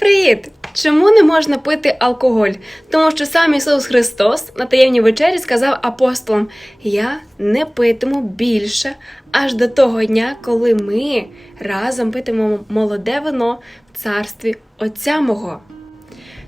Привіт! Чому не можна пити алкоголь? Тому що сам Ісус Христос на таємній вечері сказав апостолам: Я не питиму більше аж до того дня, коли ми разом питимемо молоде вино в царстві Отця мого.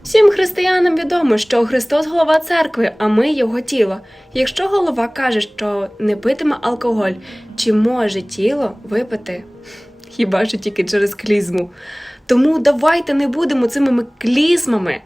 Всім християнам відомо, що Христос голова церкви, а ми його тіло. Якщо голова каже, що не питиме алкоголь, чи може тіло випити? Хіба що тільки через клізму. Тому давайте не будемо цими клізмами.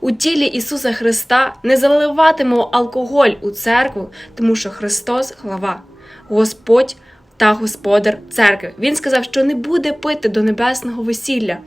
У тілі Ісуса Христа не заливатимемо алкоголь у церкву, тому що Христос глава, Господь та Господар церкви. Він сказав, що не буде пити до небесного весілля.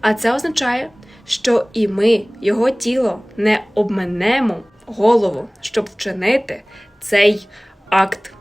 А це означає, що і ми, його тіло, не обменемо голову, щоб вчинити цей акт.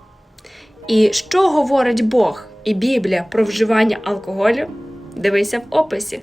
І що говорить Бог і Біблія про вживання алкоголю? Дивися в описі.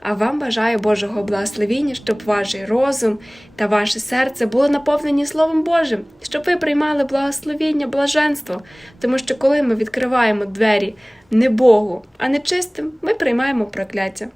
А вам бажаю Божого благословіння, щоб ваш розум та ваше серце були наповнені Словом Божим, щоб ви приймали благословіння, блаженство. Тому що коли ми відкриваємо двері не Богу, а нечистим, ми приймаємо прокляття.